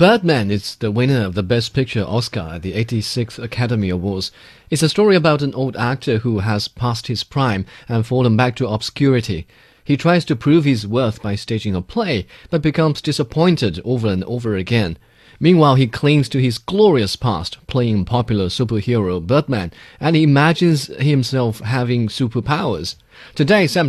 Birdman is the winner of the Best Picture Oscar at the 86th Academy Awards. It's a story about an old actor who has passed his prime and fallen back to obscurity. He tries to prove his worth by staging a play, but becomes disappointed over and over again. Meanwhile, he clings to his glorious past, playing popular superhero Birdman, and he imagines himself having superpowers. Today, Sam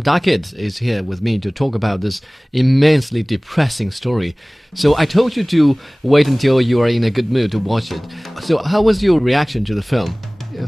Duckett is here with me to talk about this immensely depressing story. So I told you to wait until you are in a good mood to watch it. So how was your reaction to the film?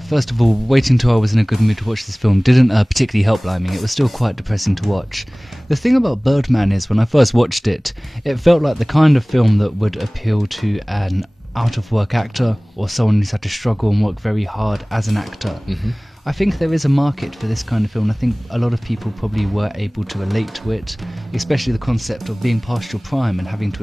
First of all, waiting until I was in a good mood to watch this film didn't uh, particularly help Liming. It was still quite depressing to watch. The thing about Birdman is, when I first watched it, it felt like the kind of film that would appeal to an out of work actor or someone who's had to struggle and work very hard as an actor. Mm-hmm. I think there is a market for this kind of film. I think a lot of people probably were able to relate to it, especially the concept of being past your prime and having to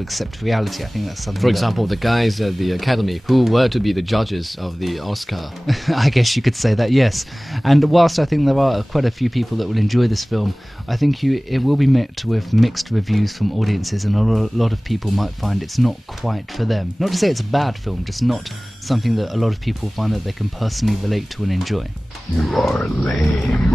accept reality. I think that's something. For example, the guys at the Academy who were to be the judges of the Oscar. I guess you could say that, yes. And whilst I think there are quite a few people that will enjoy this film, I think you it will be met with mixed reviews from audiences, and a lot of people might find it's not quite for them. Not to say it's a bad film, just not something that a lot of people find that they can personally relate to and enjoy. You are lame,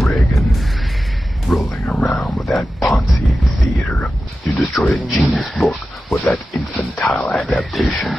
Riggan. Rolling around with that Ponzi theater. You destroyed a genius book with that infantile adaptation.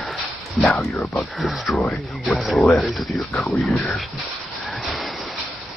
Now you're about to destroy what's left of your career.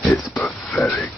It's pathetic.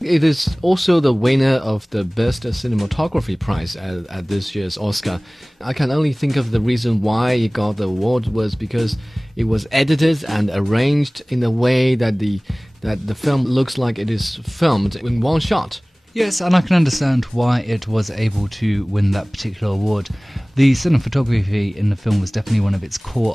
It is also the winner of the Best Cinematography Prize at, at this year's Oscar. I can only think of the reason why it got the award was because it was edited and arranged in a way that the that the film looks like it is filmed in one shot. Yes, and I can understand why it was able to win that particular award. The cinematography in the film was definitely one of its core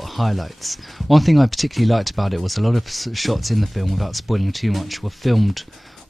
highlights. One thing I particularly liked about it was a lot of shots in the film, without spoiling too much, were filmed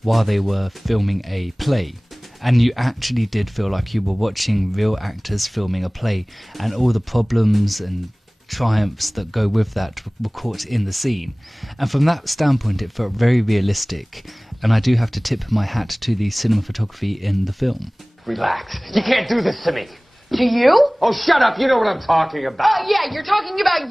while they were filming a play. And you actually did feel like you were watching real actors filming a play, and all the problems and triumphs that go with that were caught in the scene. And from that standpoint, it felt very realistic. And I do have to tip my hat to the cinematography in the film. Relax. You can't do this to me. To you? Oh, shut up. You know what I'm talking about. Oh, yeah, you're talking about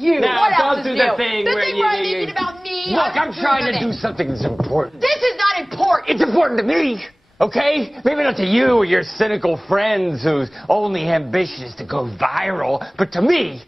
you. Now, what don't else is do new? the thing the where thing you- where I'm you- you- thinking about me. Look, I'm was trying to do something that's important. This is not important. It's important to me, okay? Maybe not to you or your cynical friends whose only ambition is to go viral, but to me,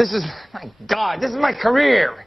this is, my God, this is my career.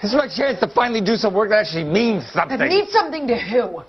This is my chance to finally do some work that actually means something. It means something to who?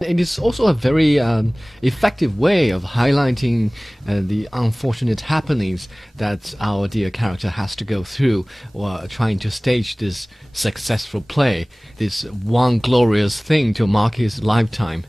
It is also a very um, effective way of highlighting uh, the unfortunate happenings that our dear character has to go through while trying to stage this successful play, this one glorious thing to mark his lifetime.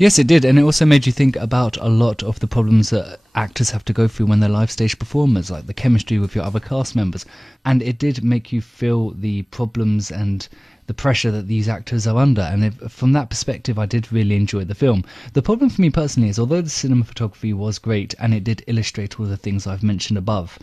Yes, it did, and it also made you think about a lot of the problems that actors have to go through when they're live stage performers, like the chemistry with your other cast members. And it did make you feel the problems and the pressure that these actors are under. And if, from that perspective, I did really enjoy the film. The problem for me personally is, although the cinematography was great and it did illustrate all the things I've mentioned above,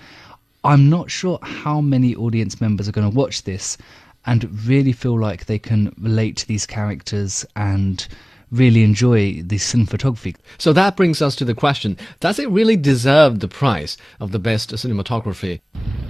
I'm not sure how many audience members are going to watch this and really feel like they can relate to these characters and really enjoy the cinematography. So that brings us to the question Does it really deserve the prize of the best cinematography?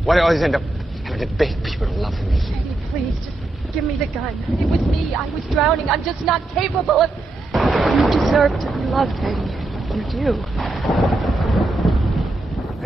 Why do I always end up having to beg people to love me? Eddie, please, just give me the gun. It was me. I was drowning. I'm just not capable of. You deserve to be loved, Eddie. You do.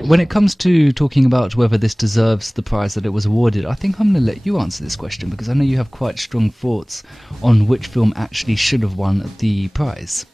When it comes to talking about whether this deserves the prize that it was awarded, I think I'm going to let you answer this question because I know you have quite strong thoughts on which film actually should have won the prize.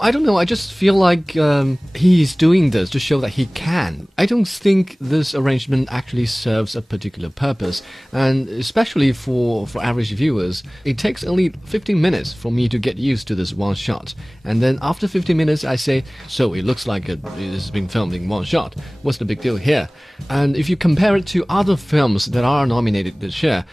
I don't know. I just feel like um, he's doing this to show that he can. I don't think this arrangement actually serves a particular purpose, and especially for for average viewers, it takes only 15 minutes for me to get used to this one shot, and then after 15 minutes, I say, "So it looks like it has been filmed in one shot. What's the big deal here?" And if you compare it to other films that are nominated this year,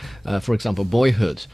uh, for example, Boyhood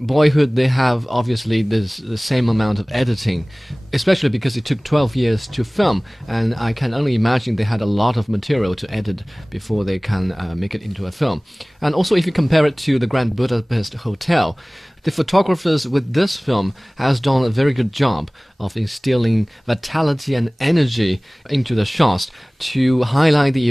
Boyhood, they have obviously this the same amount of editing, especially because it took 12 years to film, and I can only imagine they had a lot of material to edit before they can uh, make it into a film. And also, if you compare it to the Grand Budapest Hotel, the photographers with this film has done a very good job of instilling vitality and energy into the shots to highlight the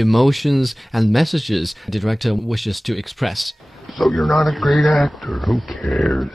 emotions and messages the director wishes to express. So you're not a great actor. Who cares?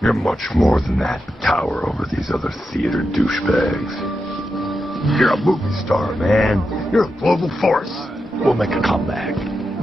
You're much more than that. Tower over these other theater douchebags. You're a movie star, man. You're a global force. We'll make a comeback.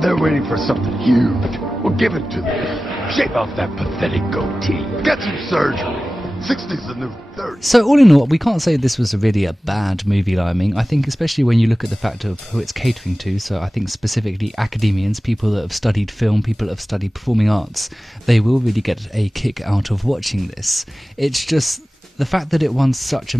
They're waiting for something huge. We'll give it to them. Shave off that pathetic goatee. Get some surgery. 60's the new 30. So all in all, we can't say this was really a bad movie Liming. I think especially when you look at the fact of who it's catering to, so I think specifically academians, people that have studied film, people that have studied performing arts, they will really get a kick out of watching this. It's just the fact that it won such a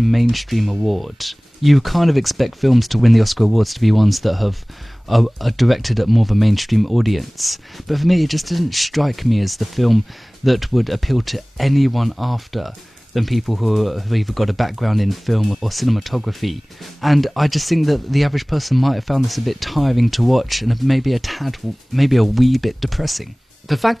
mainstream award. You kind of expect films to win the Oscar awards to be ones that have are directed at more of a mainstream audience. But for me, it just didn't strike me as the film that would appeal to anyone after than people who have either got a background in film or cinematography. And I just think that the average person might have found this a bit tiring to watch and maybe a tad, maybe a wee bit depressing. The fact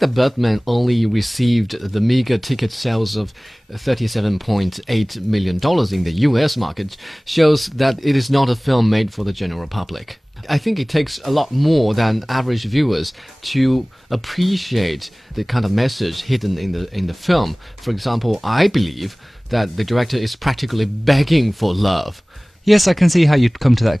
that Birdman only received the meager ticket sales of $37.8 million in the US market shows that it is not a film made for the general public. I think it takes a lot more than average viewers to appreciate the kind of message hidden in the in the film. For example, I believe that the director is practically begging for love. Yes, I can see how you'd come to that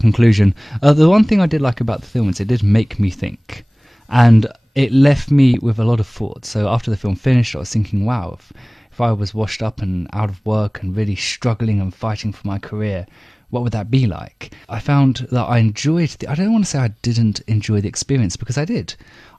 conclusion. Uh, the one thing I did like about the film is it did make me think. And it left me with a lot of thoughts. So after the film finished, I was thinking, wow, if, if I was washed up and out of work and really struggling and fighting for my career, what would that be like? I found that I enjoyed the, I don't want to say I didn't enjoy the experience because I did.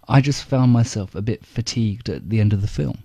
I just found myself a bit fatigued at the end of the film.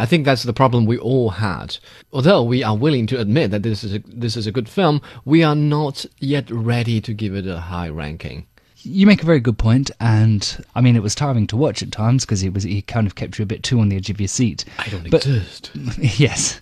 I think that's the problem we all had. Although we are willing to admit that this is a, this is a good film, we are not yet ready to give it a high ranking. You make a very good point, and I mean it was tiring to watch at times because it was it kind of kept you a bit too on the edge of your seat. I don't But- exist. yes,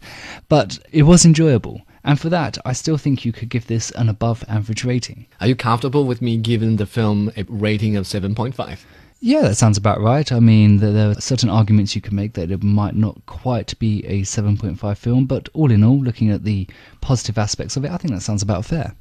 but it was enjoyable, and for that, I still think you could give this an above average rating. Are you comfortable with me giving the film a rating of 7.5? Yeah, that sounds about right. I mean, there, there are certain arguments you can make that it might not quite be a 7.5 film, but all in all, looking at the positive aspects of it, I think that sounds about fair.